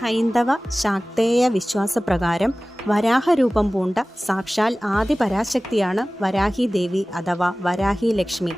ഹൈന്ദവ ശാക്തേയ വിശ്വാസപ്രകാരം വരാഹരൂപം പൂണ്ട സാക്ഷാൽ ആദിപരാശക്തിയാണ് വരാഹി ദേവി അഥവാ വരാഹി ലക്ഷ്മി.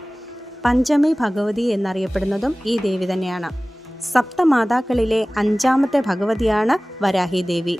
പഞ്ചമി ഭഗവതി എന്നറിയപ്പെടുന്നതും ഈ ദേവി തന്നെയാണ്. സപ്തമാതാക്കളിലെ അഞ്ചാമത്തെ ഭഗവതിയാണ് വരാഹി ദേവി.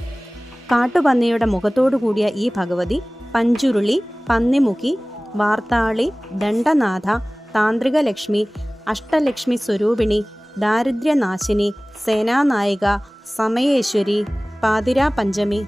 കാട്ടുപന്നിയുടെ മുഖത്തോടു കൂടിയ ഈ ഭഗവതി പഞ്ചുരുളി പന്നിമുഖി വാർത്താളി ദണ്ഡനാഥ താന്ത്രിക ലക്ഷ്മി അഷ്ടലക്ഷ്മി സ്വരൂപിണി ദാരിദ്ര്യനാശിനി സേനാനായിക സമയേശ്വരി പാതിരാ പഞ്ചമി.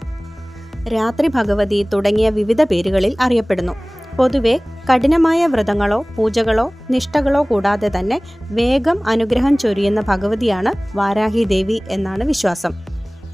രാത്രി ഭഗവതി തുടങ്ങിയ വിവിധ പേരുകളിൽ അറിയപ്പെടുന്നു. പൊതുവെ കഠിനമായ വ്രതങ്ങളോ പൂജകളോ നിഷ്ഠകളോ കൂടാതെ തന്നെ വേഗം അനുഗ്രഹം ചൊരിയുന്ന ഭഗവതിയാണ് വാരാഹി ദേവി എന്നാണ് വിശ്വാസം.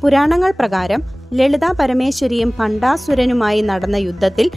പുരാണങ്ങൾ പ്രകാരം ലളിതാ പരമേശ്വരിയും പണ്ടാസുരനുമായി നടന്ന യുദ്ധത്തിൽ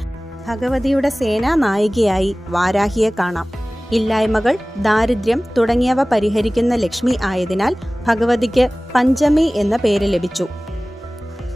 ഭഗവതിയുടെ സേനാ നായികയായി വാരാഹിയെ കാണാം. ഇല്ലായ്മകൾ ദാരിദ്ര്യം തുടങ്ങിയവ പരിഹരിക്കുന്ന ലക്ഷ്മി ആയതിനാൽ ഭഗവതിക്ക് പഞ്ചമി എന്ന പേര് ലഭിച്ചു.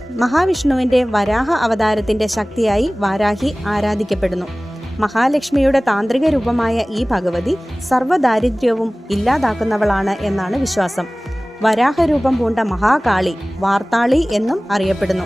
മഹാവിഷ്ണുവിന്റെ വരാഹ അവതാരത്തിന്റെ ശക്തിയായി വാരാഹി ആരാധിക്കപ്പെടുന്നു. മഹാലക്ഷ്മിയുടെ താന്ത്രിക രൂപമായ ഈ ഭഗവതി സർവദാരിദ്ര്യവും ഇല്ലാതാക്കുന്നവളാണ് എന്നാണ് വിശ്വാസം. വരാഹരൂപം പൂണ്ട മഹാകാളി വാർത്താളി എന്നും അറിയപ്പെടുന്നു.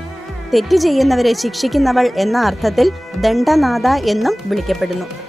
തെറ്റു ചെയ്യുന്നവരെ ശിക്ഷിക്കുന്നവൾ എന്ന അർത്ഥത്തിൽ ദണ്ഡനാഥ എന്നും വിളിക്കപ്പെടുന്നു.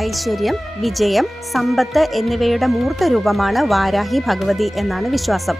ഐശ്വര്യം വിജയം സമ്പത്ത് എന്നിവയുടെ മൂർത്ത രൂപമാണ് വാരാഹി ഭഗവതി എന്നാണ് വിശ്വാസം.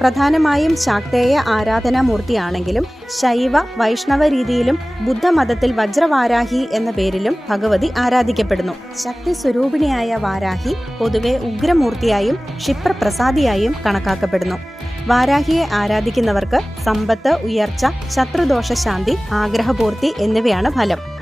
പ്രധാനമായും ശാക്തേയ ആരാധനാ മൂർത്തിയാണെങ്കിലും ശൈവ വൈഷ്ണവ രീതിയിലും ബുദ്ധമതത്തിൽ വജ്രവാരാഹി എന്ന പേരിലും ഭഗവതി ആരാധിക്കപ്പെടുന്നു. ശക്തി സ്വരൂപിണിയായ വാരാഹി പൊതുവെ ഉഗ്രമൂർത്തിയായും ക്ഷിപ്രപ്രസാദിയായും കണക്കാക്കപ്പെടുന്നു. വാരാഹിയെ ആരാധിക്കുന്നവർക്ക് സമ്പത്ത് ഉയർച്ച ശത്രുദോഷ ശാന്തി ആഗ്രഹപൂർത്തി എന്നിവയാണ് ഫലം.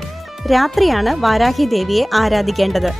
രാത്രിയാണ് വാരാഹി ദേവിയെ ആരാധിക്കേണ്ടത്.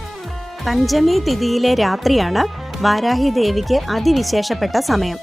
പഞ്ചമി തിഥിയിലെ രാത്രിയാണ് വാരാഹി ദേവിക്ക് അതിവിശേഷപ്പെട്ട സമയം.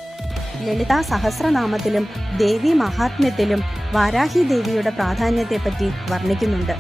ലളിതാ സഹസ്രനാമത്തിലും ദേവി മഹാത്മ്യത്തിലും വാരാഹി ദേവിയുടെ പ്രാധാന്യത്തെപ്പറ്റി വർണിക്കുന്നുണ്ട്.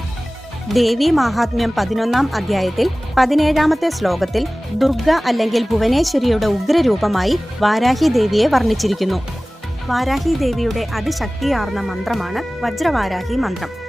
ദേവി മാഹാത്മ്യം പതിനൊന്നാം അധ്യായത്തിൽ പതിനേഴാമത്തെ ശ്ലോകത്തിൽ ദുർഗ അല്ലെങ്കിൽ ഭുവനേശ്വരിയുടെ ഉഗ്രരൂപമായി വാരാഹി ദേവിയെ വർണിച്ചിരിക്കുന്നു. വാരാഹി ദേവിയുടെ അതിശക്തിയാർന്ന മന്ത്രമാണ് വജ്രവാരാഹി മന്ത്രം.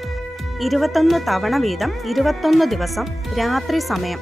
ഇരുപത്തൊന്ന് തവണ വീതം ഇരുപത്തൊന്ന് ദിവസം രാത്രി സമയം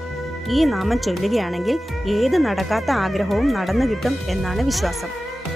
ഈ നാമം ചൊല്ലുകയാണെങ്കിൽ ഏത് നടക്കാത്ത ആഗ്രഹവും നടന്നു കിട്ടും എന്നാണ് വിശ്വാസം.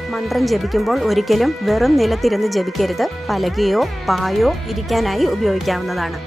മന്ത്രം ജപിക്കുമ്പോൾ ഒരിക്കലും വെറും നിലത്തിരുന്ന് ജപിക്കരുത്. പലകയോ പായോ ഇരിക്കാനായി ഉപയോഗിക്കാവുന്നതാണ്.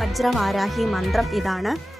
വജ്രവാരാഹി മന്ത്രം ഇതാണ്.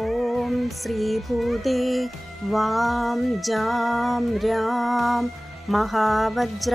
ഓം ശ്രീഭൂതേ വാം ജാം രാം മഹാവജ്രവാരാഹി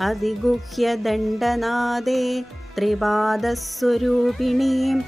അതിഗുഹ്യദണ്ഡനാദേ ത്രിപാദസ്വരൂപിണീം.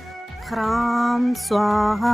ഹ്രാം സ്വാഹ.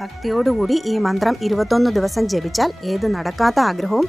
ഭക്തിയോടുകൂടി ഈ മന്ത്രം ഇരുപത്തൊന്ന് ദിവസം ജപിച്ചാൽ ഏത് നടക്കാത്ത ആഗ്രഹവും